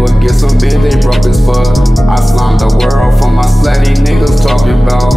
would get some bitch, they rough as fuck. I slammed the world for my slutty niggas talking about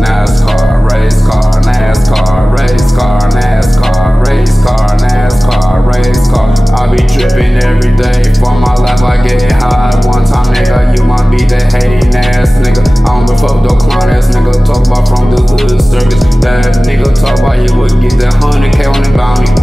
NASCAR, race car, NASCAR, race car, NASCAR, race car, NASCAR, race car. I be tripping every day for my life, I get high. One time, nigga, you might be the hating ass nigga. I don't give a fuck, though, clown ass nigga. Talk about from the hood circus. That nigga talk about you would get that 100k on the bounty.